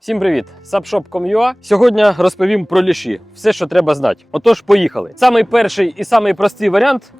Всім привіт! Сапшоп.com.ua. Сьогодні розповім про ліші. Все, що треба знати. Отож, поїхали. Самий перший і самий простий варіант.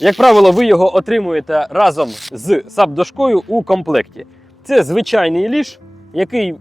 Як правило, ви його отримуєте разом з сап-дошкою у комплекті. Це звичайний ліш, який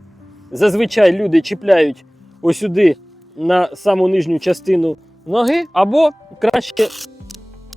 зазвичай люди чіпляють ось сюди на саму нижню частину ноги, або краще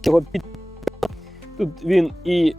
його під. Тут він і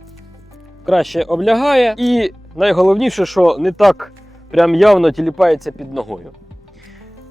краще облягає, і найголовніше, що не так прям явно тіліпається під ногою.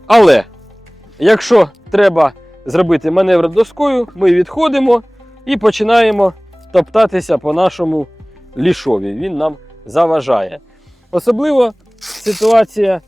Але якщо треба зробити маневр доскою, ми відходимо і починаємо топтатися по нашому лішові. Він нам заважає. Особливо ситуація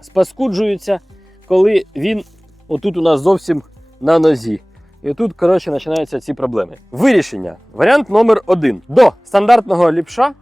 спаскуджується, коли він отут у нас зовсім на нозі. І тут, коротше, починаються ці проблеми. Вирішення. Варіант номер один. До стандартного ліпша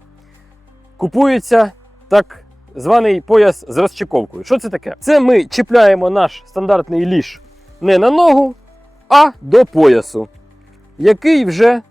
купується так званий пояс з розчековкою. Що це таке? Це ми чіпляємо наш стандартний ліж не на ногу, а до поясу, який вже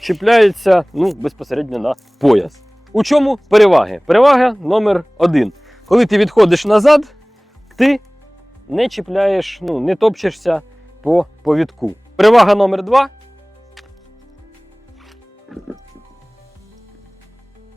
чіпляється ну, безпосередньо на пояс. У чому переваги? Перевага номер один. Коли ти відходиш назад, ти не чіпляєш, ну, не топчешся по повідку. Перевага номер два.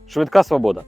Швидка свобода.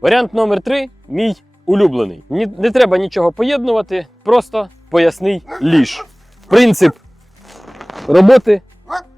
Варіант номер три мій улюблений. Не треба нічого поєднувати, просто поясний ліж. Принцип роботи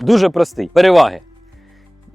дуже простий. Переваги.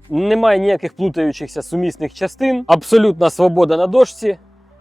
Немає ніяких плутаючихся сумісних частин, абсолютна свобода на дошці,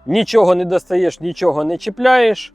нічого не достаєш, нічого не чіпляєш.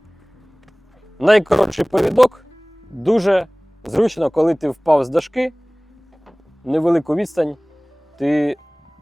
Найкоротший повідок дуже зручно, коли ти впав з дошки, невелику відстань ти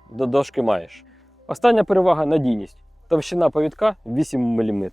до дошки маєш. Остання перевага надійність. Товщина повідка 8 мм.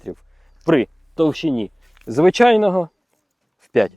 При товщині звичайного в 5.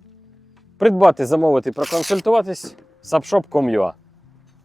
Придбати, замовити, проконсультуватись sapshop.com.ua.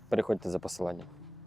Переходьте за посиланням.